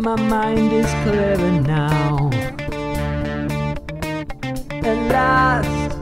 my mind is clearer now. At last,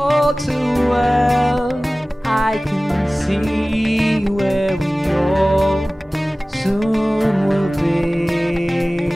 all too well, I can see where we all soon will be.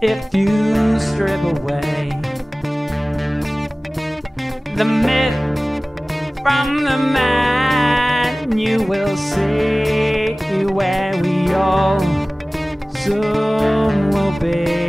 If you strip away the myth from the man, you will see where we all soon will be.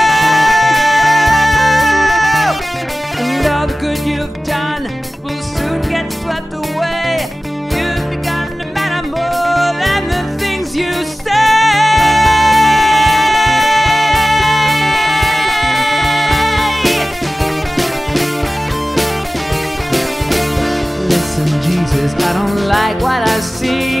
Listen, Jesus, I don't like what I see.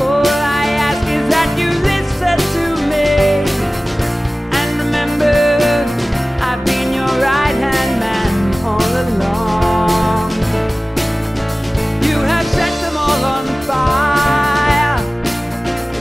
All I ask is that you listen to me. And remember, I've been your right hand man all along. You have set them all on fire.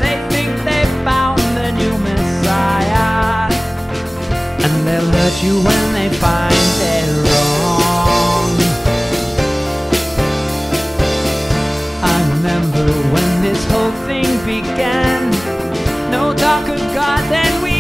They think they found the new Messiah. And they'll hurt you when they find began. No of God, then we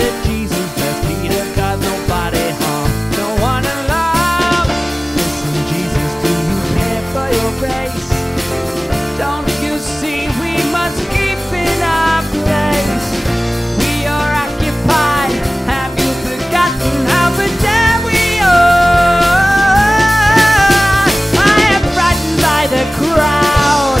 the crowd.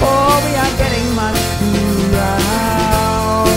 Oh, we are getting much too loud.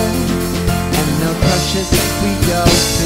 And us if we go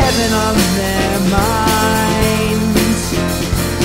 heaven on their minds.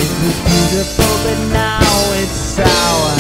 It was beautiful, but now it's sour.